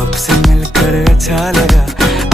आपसे मिलकर अच्छा लगा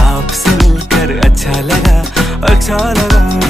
आपसे मिलकर अच्छा लगा अच्छा लगा।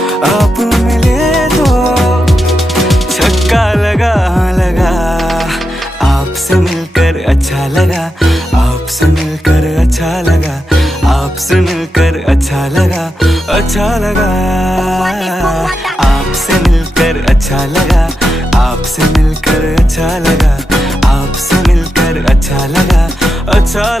अच्छा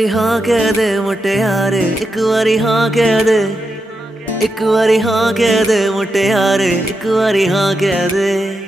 ਵਾਰੀ ਹਾਂ ਕਹਿ ਦੇ ਮੁਟਿਆਰੇ, ਇੱਕ ਵਾਰੀ ਹਾਂ ਕਹਿ ਦੇ। ਇੱਕ ਵਾਰੀ ਹਾਂ ਕਹਿ ਦੇ ਮੁਟਿਆਰੇ, ਇੱਕ ਵਾਰੀ ਹਾਂ ਕਹਿ ਦੇ।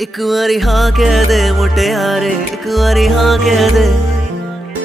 ਇੱਕ ਵਾਰੀ ਹਾਂ ਕਹਿ ਦੇ ਮੁਟਿਆਰੇ, ਇੱਕ ਵਾਰੀ ਹਾਂ ਕਹਿ ਦੇ।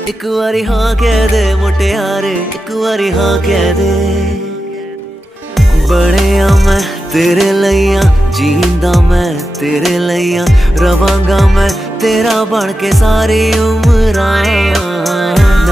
ਇੱਕ ਵਾਰੀ ਹਾਂ ਕਹਿ ਦੇ ਮੁਟਿਆਰੇ, ਇੱਕ ਵਾਰੀ ਹਾਂ ਕਹਿ ਦੇ। ਬੜਿਆ ਮੈਂ ਤੇਰੇ ਲਈਆਂ, ਜੀਂਦਾ ਮੈਂ ਤੇਰੇ ਲਈਆਂ, ਰਵਾਂਗਾ ਮੈਂ ਤੇਰਾ ਬਣ ਕੇ ਸਾਰੀ ਉਮਰਾਂ।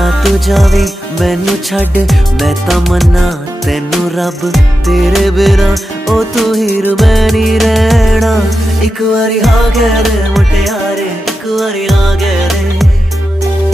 ਨਾ ਤੂੰ ਜਾਵੇਂ ਮੈਨੂੰ ਛੱਡ ਮੈਂ ਤਾਂ ਮੰਨਾ ਤੈਨੂੰ ਰੱਬ ਤੇਰੇ ਬਿਨਾ ਉਹ ਤੂੰ ਹੀ ਮੈਂ ਨਹੀਂ ਰਹਿਣਾ ਇੱਕ ਵਾਰੀ ਹਾਂ ਕਹਿ ਦੇ ਮੁਟਿਆਰੇ ਇੱਕ ਵਾਰੀ ਹਾਂ ਕਹਿ ਦੇ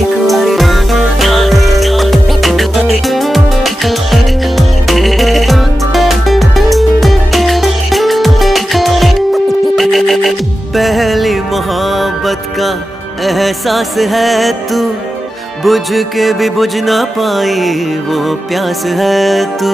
ਇੱਕ ਵਾਰੀ ਹਾਂ ਕਹਿ ਦੇ ਇੱਕ ਵਾਰੀ ਇੱਕ ਵਾਰੀ पहली मोहब्बत का एहसास है तू बुझ के भी बुझ ना पाई वो प्यास है तू।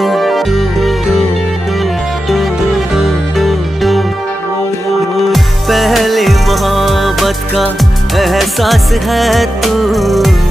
पहले मोहब्बत का एहसास है तू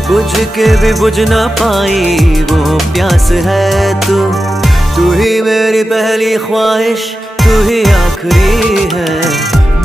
बुझ के भी बुझ ना पाई वो प्यास है तू। तू ही मेरी पहली ख्वाहिश, तू ही आखिरी है।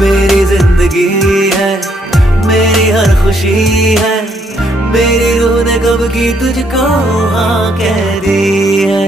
मेरी ज़िंदगी है, मेरी हर की तुझको हाँ कह दी है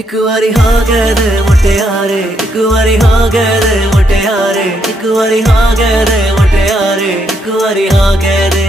एक बारी हाँ कह दे मुटियारे एक बारी हाँ कह दे मुटियारे एक बारी हाँ कह दे मुटियारे एक बारी हाँ कह दे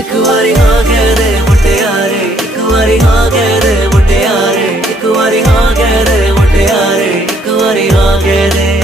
एक बारी हाँ कह दे मुटियारे एक बारी हाँ कह दे मुटियारे एक बारी हाँ कह दे मुटियारे एक बारी हाँ कह दे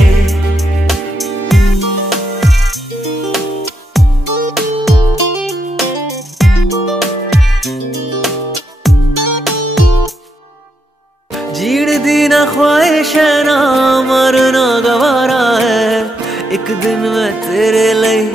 ਇੱਕ ਦਿਨ ਮੈਂ ਤੇਰੇ ਲਈ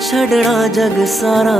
ਛੱਡਣਾ ਜਗ ਸਾਰਾ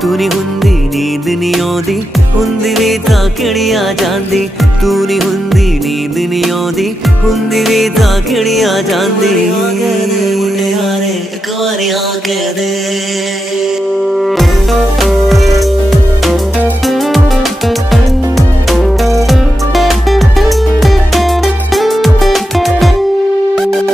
ਤੂੰ ਨਹੀਂ ਹੁੰਦੀ ਨੀਂਦ ਨਹੀਂ ਆਉਂਦੀ, ਹੁੰਦੀ ਵੀ ਤਾਂ ਕਿਹੜੀ ਆ ਜਾਂਦੀ। ਤੂੰ ਨਹੀਂ ਹੁੰਦੀ ਨੀਂਦ ਨਹੀਂ ਆਉਂਦੀ, ਹੁੰਦੀ ਵੀ ਤਾਂ ਕਿਹੜੀ ਆ ਜਾਂਦੀ ਮੁੰਡੇ ਹਾਰੇ ਇੱਕ ਵਾਰੀ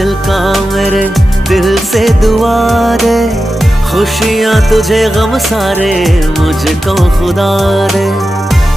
दिल का मेरे दिल से दुआ दे। खुशियाँ तुझे गम सारे, मुझको खुदा दे।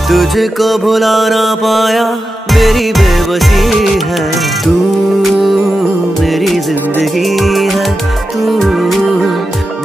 तुझको भुला ना पाया, मेरी बेबसी है। तू मेरी ज़िंदगी है, तू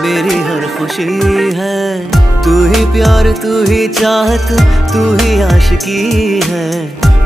मेरी हर खुशी है। तू ही प्यार, तू ही चाहत, तू ही आशिकी है।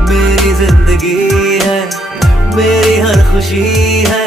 मेरी ज़िंदगी है। मेरी हर खुशी है।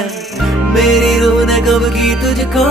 मेरी रूह ने कब की तुझको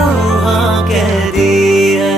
हाँ कह दी है।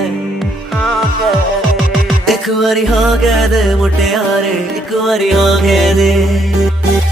एक बारी हाँ कह दे मुटे आरे एक बारी हाँ कह दे।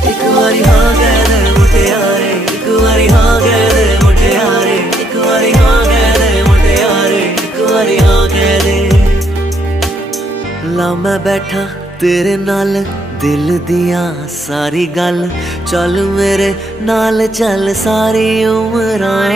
एक बारी हाँ कह दे मुटे आरे एक बारी हाँ कह दे मुटे आरे एक बारी हाँ कह दे मुटे आरे एक बारी हाँ कह दे। ला मैं बैठा तेरे नाल। ਦਿਲ ਦੀਆਂ ਸਾਰੀ ਗੱਲ। ਚੱਲ ਮੇਰੇ ਨਾਲ ਚੱਲ ਸਾਰੀ ਉਮਰਾਂ।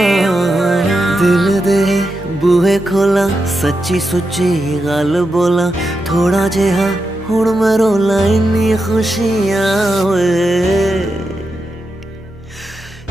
ਦਿਲ ਦੇ ਬੂਹੇ ਖੋਲਾਂ, ਸੱਚੀ ਸੁੱਚੀ ਗੱਲ ਬੋਲਾਂ। ਥੋੜਾ ਜਿਹਾ ਹੁਣ ਮਰੋਲਾ ਇੰਨੀ ਖੁਸ਼ੀਆਂ ਓਏ।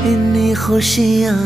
ਇੰਨੀ ਖੁਸ਼ੀਆਂ।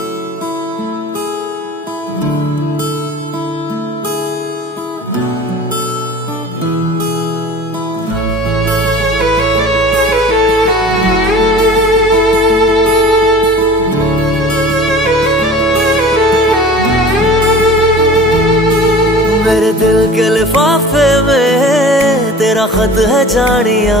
दिल के लिफाफे में तेरा खत है जानिया,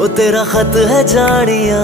ओ तेरा खत है जानिया।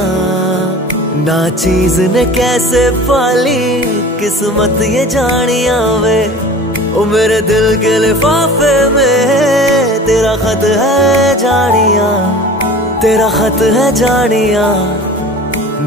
ना चीज़ ने कैसे पाली, किस्मत ये जानिया वे। ओ मेरे दिल के लिफाफे में तेरा खत है जानिया, तेरा खत है जानिया।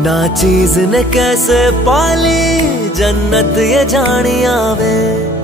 ना चीज़ ने कैसे पाली, जन्नत ये जानिया वे।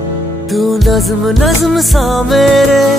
तू नज्म नज्म सा मेरे।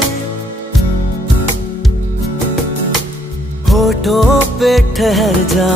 होठों पे ठहर जा।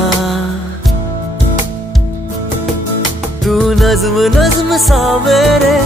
तू नज्म नज्म सा मेरे।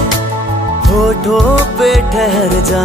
होठों पे ठहर जा।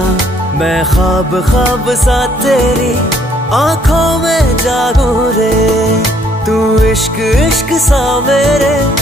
मैं ख्वाब ख्वाब सा तेरी आँखों में जागू रे। तू इश्क इश्क सा मेरे।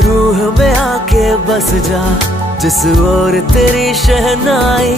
रूह में आके बस जा। जिस ओर तेरी शहनाई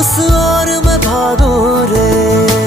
उस ओर मैं भागू रे।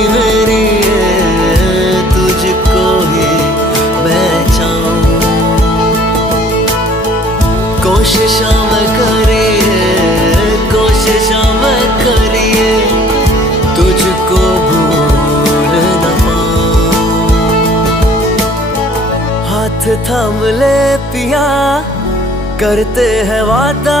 करते हैं वादा।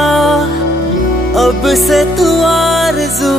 अब से तू आरज़ू,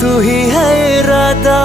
तू ही है इरादा।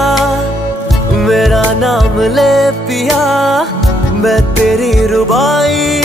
मेरा नाम ले पिया, मैं तेरी रुबाई।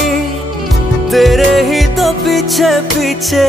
तेरे ही तो पीछे पीछे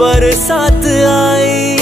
बरसात आई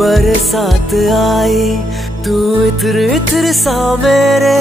बरसात आई। तू इतर इतर सा मेरे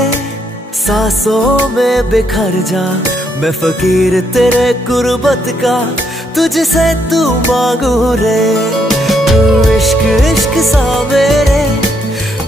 सांसों में बिखर जा। मैं फकीर तेरे गुर्बत का, तुझसे तू मांगू रे। तू इश्क इश्क सा मेरे,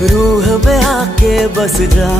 रूह में आके बस जा।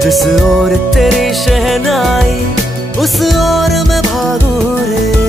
जिस ओर तेरी शहनाई, उस ओर मैं भागू रे।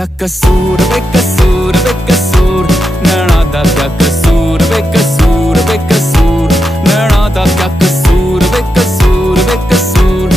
क्या कसूर, वे कसूर वे कसूर। नैना दा क्या कसूर, वे कसूर वे कसूर। नैना दा क्या कसूर, वे कसूर वे कसूर।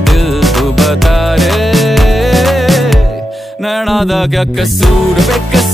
दिल तू बता रे। नैना दा क्या कसूर, वे कसूर।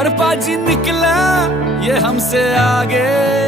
पर पाजी निकला ये हमसे आगे।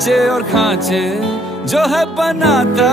सांचे और खांचे, जो है बनाता,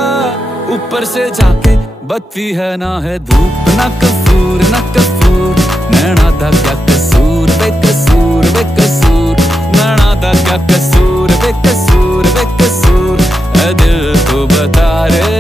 ऊपर से जाके बत्ती है ना है धूप, ना कपूर ना कपूर नैना दा क्या कसूर बेकसूर बेकसूर नैना दा क्या कसूर बेकसूर बेकसूर है दिल तो बता रे,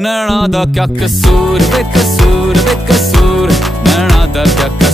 नैना दा क्या कसूर बेकसूर बेकसूर नैना दा क्या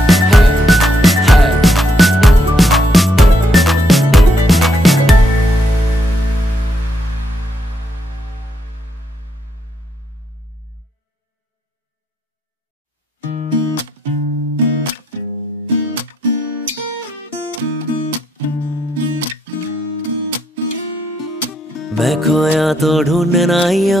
खोया तो ढूंढना आइयो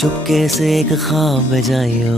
चुपके से एक ख्वाब में जाइयो।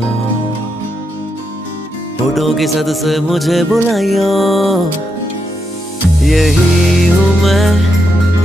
फ़ोटो की सद से मुझे बुलाइयो। यही हूँ मैं,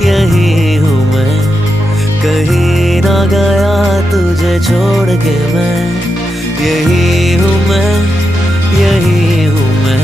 यही हूँ मैं, कहीं ना गया तुझे छोड़ के मैं। यही हूँ मैं, यही हूँ मैं,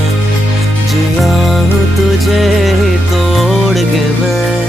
जिया हूँ तुझे ही तोड़ के मैं।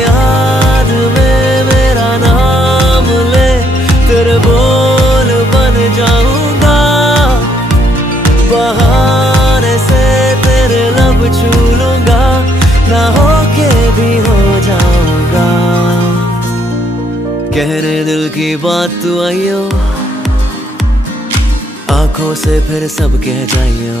फिर सब कह जाइयो,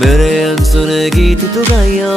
मेरे अनसुने गीत तू गाइयो।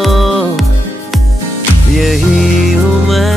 यही हूँ मैं,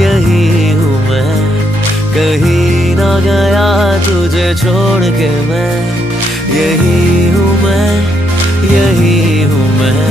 यही हूँ मैं, कहीं ना गया तुझे छोड़ के मैं। यही हूँ मैं, यही हूँ मैं,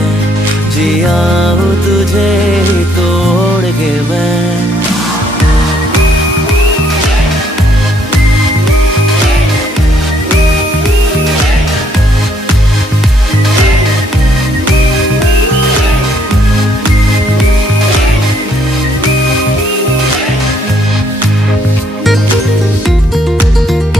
जिया हूँ तुझे।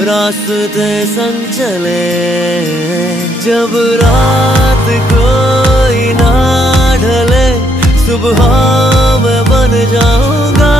रास्ते संग चले, जब रात कोई ना ढले, सुबह बन जाऊँगा।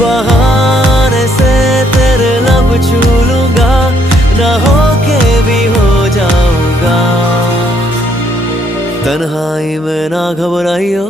बहाने से तेरे लब छू लूँगा, ना हो के भी हो जाऊँगा। तन्हाई में ना घबराइयो,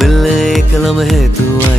मिलने एक लम्हे तू उस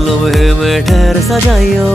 लम्हे में ठहर सजाइयो।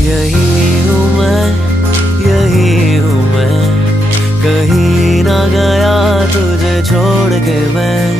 यही हूँ मैं, यही हूँ मैं। कहीं ना गया तुझे छोड़ के मैं।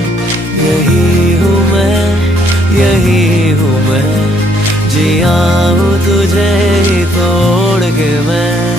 यही हूँ मैं, यही हूँ मैं। जिया हूँ तुझे ही तोड़ के मैं।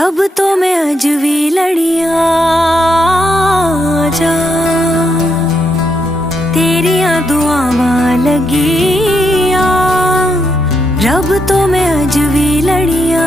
रब तो मैं अज भी लड़िया आजा तेरिया दुआवां लगिया रब तो मैं अज भी लड़िया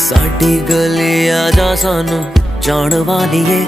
ਸਾਡੀ ਗਲੀ ਆ ਜਾ ਸਾਨੂੰ ਜਾਣ ਵਾਲੀਏ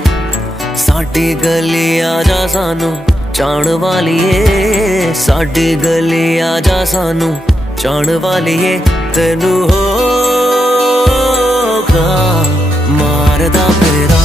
ਸਾਡੀ ਗਲੀ ਆ ਜਾ ਸਾਨੂੰ ਜਾਣ ਵਾਲੀਏ, ਸਾਡੀ ਗਲੀ ਆ ਜਾ ਸਾਨੂੰ ਜਾਣ ਵਾਲੀਏ, ਤੈਨੂੰ ਹੋਗਾ ਮਾਰਦਾ ਫੇਰਾ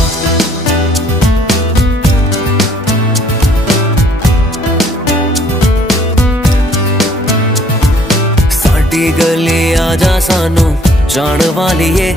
ਸਾਡੀ ਗਲੀ ਆ ਜਾ ਸਾਨੂੰ ਜਾਣ ਵਾਲੀਏ,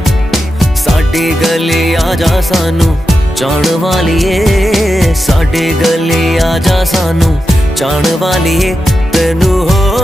ਸਾਡੀ ਗਲੀ ਆ ਜਾ ਸਾਨੂੰ ਜਾਣ ਵਾਲੀਏ ਸਾਡੇ ਗਲੀ ਆ ਜਾ ਸਾਨੂੰ। ਜਾਣ ਵਾਲੀਏ ਤੈਨੂੰ ਹੋਗਾ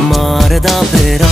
ਮਾਰਦਾ ਫੇਰਾ।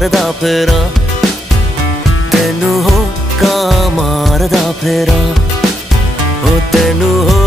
ਮਾਰਦਾ ਫੇਰਾ। ਤੈਨੂੰ ਹੋ ਕਾ ਮਾਰਦਾ ਫੇਰਾ। ਹੋ ਤੈਨੂੰ ਹੋ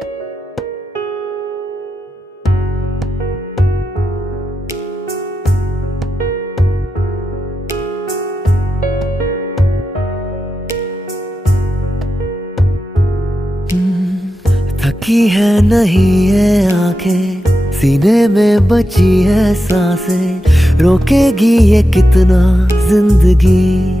नहीं है आँखें। सीने में बची है साँसें। रोकेगी ये कितना ज़िंदगी?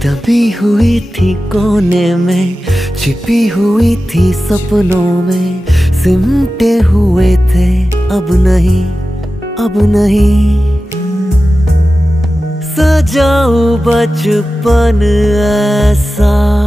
दबी हुई थी कोने में, छिपी हुई थी सपनों में। सिमटे हुए थे, अब नहीं अब नहीं। सजाऊं बचपन ऐसा।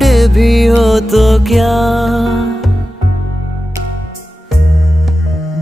कांटे भी हो तो क्या?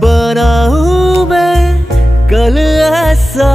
बनाऊँ मैं कल ऐसा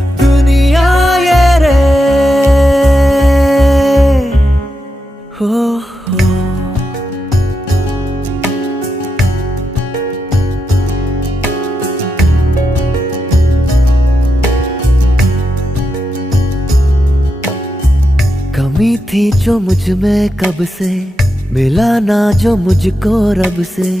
जो मुझमें कब से, मिला ना जो मुझको रब से।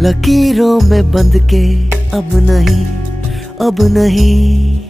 लकीरों में बंद के, अब नहीं अब नहीं।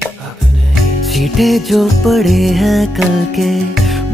चीटे जो पड़े हैं कल के,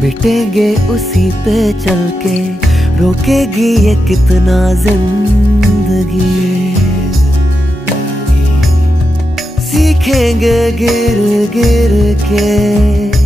मिटेंगे उसी पे चल के। रोकेगी ये कितना ज़िंदगी? सीखेंगे गिर गिर के।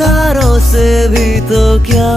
तारों से भी तो क्या?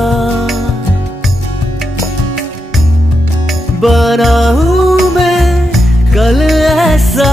बना हूँ मैं कल ऐसा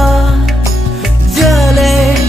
जले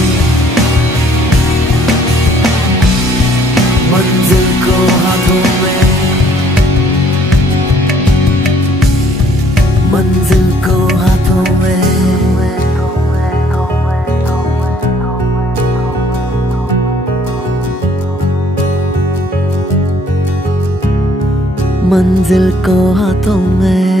美。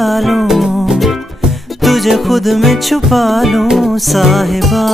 मिला लूँ तुझे खुद में छुपा लूँ, साहिबा।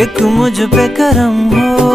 एक मुझ पे करम हो,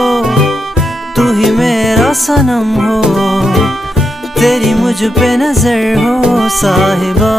तू ही मेरा सनम हो, तेरी मुझ पे नज़र हो, साहिबा।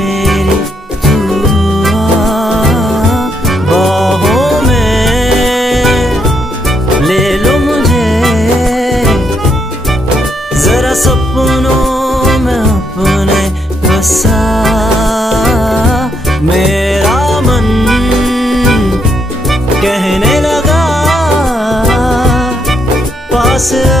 myself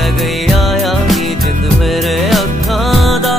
ਪੈ ਗਈ ਆਇਆ ਨੀ ਜਿੰਦ ਮੇਰੇ ਅੱਖਾਂ ਦਾ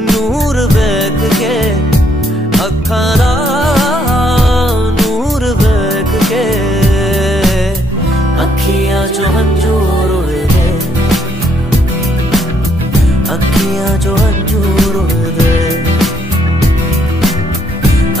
ਨੂਰ ਵੇਖ ਕੇ ਅੱਖਾਂ ਦਾ ਨੂਰ ਵੇਖ ਕੇ ਅੱਖੀਆਂ ਚੋਂ ਹੰਝੂ ਰੁੜਦੇ ਅੱਖੀਆਂ ਚੋਂ ਹੰਝੂ ਰੁੜਦੇ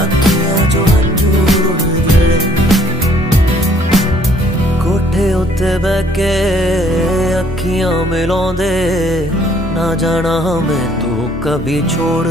ਅੱਖੀਆਂ ਚੋਂ ਹੰਝੂ ਰੁੜਦੇ ਕੋਠੇ ਉੱਤੇ ਬਹਿ ਕੇ अखियाँ मिला दे ना जाना मैं तू तो कभी छोड़।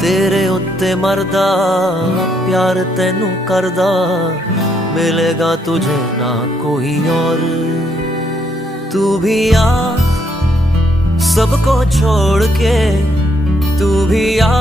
तेरे उत्ते मरदा, प्यार तेन करदा, मिलेगा तुझे ना कोई और। तू भी आ, सबको छोड़ के, तू भी आ,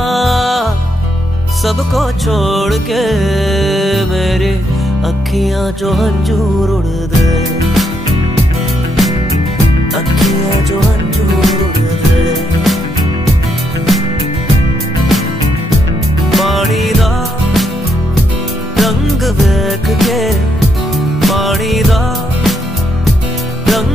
सबको छोड़ के, मेरे अखियाँ जो हंजूर उड़ दे। अखियाँ जो हंजूर उड़ दे पानी दा रंग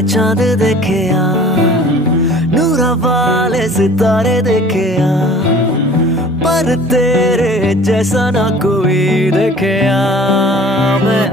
मैं चाँद देखिया, नूरा वाले सितारे देखिया, पर तेरे जैसा ना कोई देखिया मैं।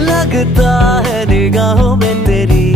लगता है निगाहों में तेरी,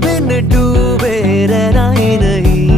बिन डूबे रहना ही नहीं।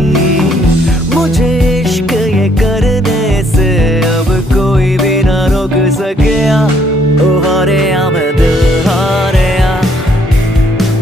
मुझे इश्क ये करने से अब कोई भी ना रोक सकेया। ओ हारे मैं दिल हारे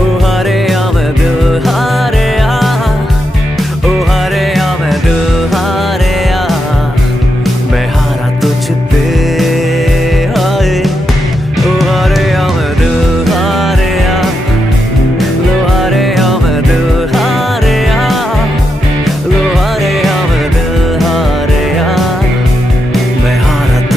ओ हारे मैं दिल हारे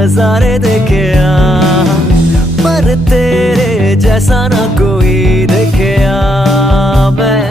नजारे देखे पर तेरे जैसा ना कोई देखे मैं।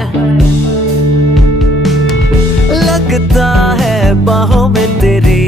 लगता है बाहों में तेरी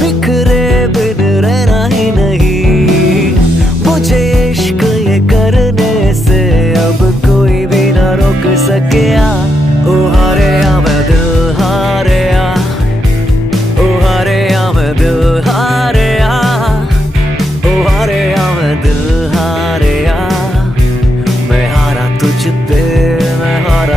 बिखरे बिन रहना ही नहीं। मुझे इश्क ये करने से अब कोई भी ना रोक सके ओ हारे मैं दिल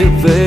हारे मैं